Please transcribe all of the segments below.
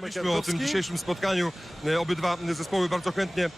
Mówiliśmy o tym dzisiejszym spotkaniu. E, Obydwa zespoły bardzo chętnie e,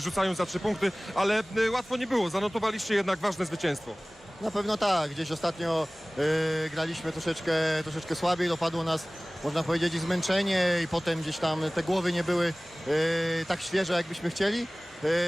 rzucają za trzy punkty, ale e, łatwo nie było. Zanotowaliście jednak ważne zwycięstwo. Na pewno tak, gdzieś ostatnio y, graliśmy troszeczkę, troszeczkę słabiej, dopadło nas, można powiedzieć, zmęczenie i potem gdzieś tam te głowy nie były y, tak świeże, jakbyśmy chcieli.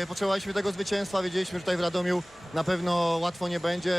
Y, potrzebowaliśmy tego zwycięstwa, wiedzieliśmy, że tutaj w Radomiu na pewno łatwo nie będzie.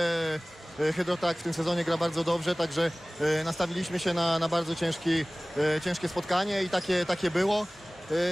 Y, Hydrotak w tym sezonie gra bardzo dobrze, także y, nastawiliśmy się na, na bardzo ciężki, y, ciężkie spotkanie i takie, takie było.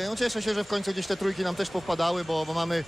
No cieszę się, że w końcu gdzieś te trójki nam też powpadały, bo, bo mamy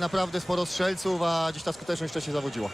naprawdę sporo strzelców, a gdzieś ta skuteczność też się zawodziła.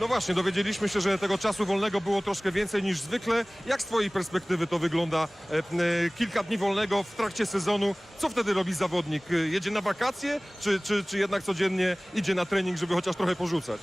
No właśnie, dowiedzieliśmy się, że tego czasu wolnego było troszkę więcej niż zwykle. Jak z Twojej perspektywy to wygląda? E, e, Kilka dni wolnego w trakcie sezonu. Co wtedy robi zawodnik? E, Jedzie na wakacje, czy, czy, czy jednak codziennie idzie na trening, żeby chociaż trochę porzucać?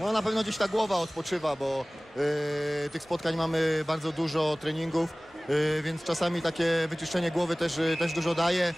No na pewno gdzieś ta głowa odpoczywa, bo y, tych spotkań mamy bardzo dużo treningów, y, więc czasami takie wyczyszczenie głowy też, y, też dużo daje.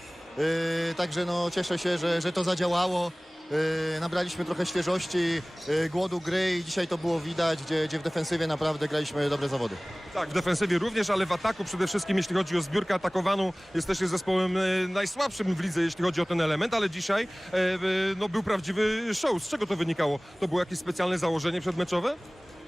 Także no cieszę się, że, że to zadziałało. Y, nabraliśmy trochę świeżości, y, głodu gry i dzisiaj to było widać, gdzie, gdzie w defensywie naprawdę graliśmy dobre zawody. Tak, w defensywie również, ale w ataku przede wszystkim, jeśli chodzi o zbiórkę atakowaną, jesteście zespołem e, najsłabszym w lidze, jeśli chodzi o ten element, ale dzisiaj e, e, no, był prawdziwy show. Z czego to wynikało? To było jakieś specjalne założenie przedmeczowe?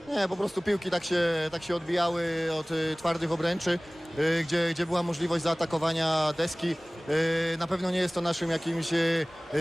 Nie, po prostu piłki tak się, tak się odbijały od y, twardych obręczy, y, gdzie, gdzie była możliwość zaatakowania deski. Y, na pewno nie jest to naszym jakimś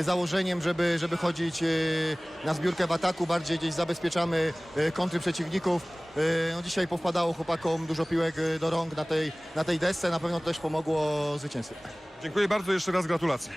założeniem, żeby, żeby chodzić na zbiórkę w ataku, bardziej gdzieś zabezpieczamy kontry przeciwników. No dzisiaj powpadało chłopakom dużo piłek do rąk na tej, na tej desce, na pewno to też pomogło zwycięstwie. Dziękuję bardzo, jeszcze raz gratulacje.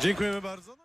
Dziękujemy bardzo.